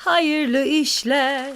hayırlı işler.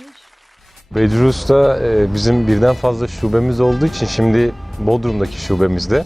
Bedri Usta e, bizim birden fazla şubemiz olduğu için şimdi Bodrum'daki şubemizde.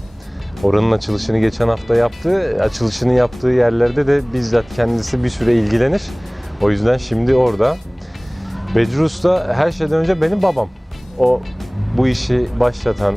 Oranın açılışını geçen hafta yaptı. Açılışını yaptığı yerlerde de bizzat kendisi bir süre ilgilenir. O yüzden şimdi orada. Bedri Usta her şeyden önce benim babam. O bu işi başlatan,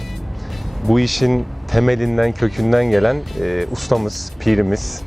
bu işin temelinden, kökünden gelen e, ustamız, pirimiz.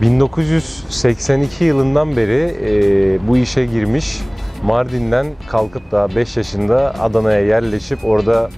1982 yılından beri e, bu işe girmiş. Mardin'den kalkıp da 5 yaşında Adana'ya yerleşip orada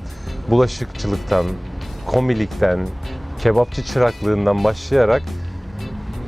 bulaşıkçılıktan, komilikten, kebapçı çıraklığından başlayarak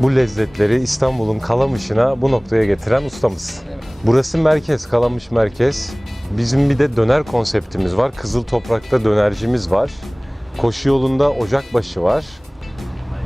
bu lezzetleri İstanbul'un Kalamış'ına bu noktaya getiren ustamız. Burası merkez, Kalamış merkez. Bizim bir de döner konseptimiz var. Kızıl Toprak'ta dönercimiz var. Koşu yolunda Ocakbaşı var.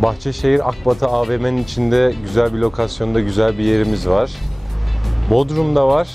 Bahçeşehir Akbatı AVM'nin içinde güzel bir lokasyonda güzel bir yerimiz var. Bodrum'da var.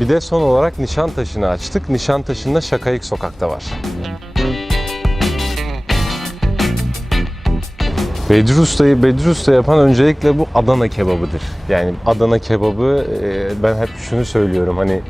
Bir de son olarak Nişantaşı'nı açtık. Nişantaşı'nda Şakayık Sokak'ta var. Bedri Usta'yı yapan öncelikle bu Adana kebabıdır. Yani Adana kebabı e, ben hep şunu söylüyorum hani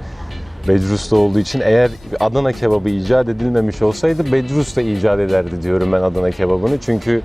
Usta olduğu için eğer Adana kebabı icat edilmemiş olsaydı Usta icat ederdi diyorum ben Adana kebabını. Çünkü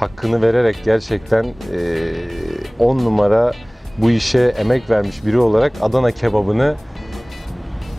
hakkını vererek gerçekten 10 numara bu işe emek vermiş biri olarak Adana kebabını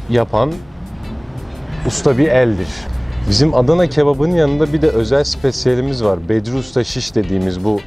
yapan usta bir eldir. Bizim Adana kebabının yanında bir de özel spesiyelimiz var. Bedri Usta şiş dediğimiz bu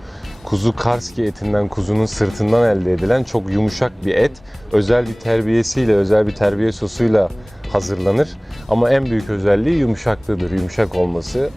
kuzu karski etinden, kuzunun sırtından elde edilen çok yumuşak bir et. Özel bir terbiyesiyle, özel bir terbiye sosuyla hazırlanır. Ama en büyük özelliği yumuşaklığıdır, yumuşak olması.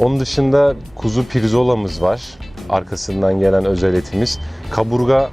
Onun dışında kuzu pirzolamız var. Arkasından gelen özel etimiz. Kaburga,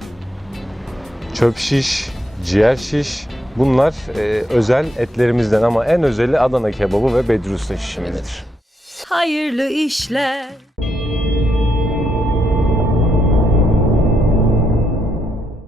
çöp şiş, ciğer şiş. Bunlar e, özel etlerimizden ama en özeli Adana kebabı ve Bedri Usta şişimizdir. Hayırlı işler.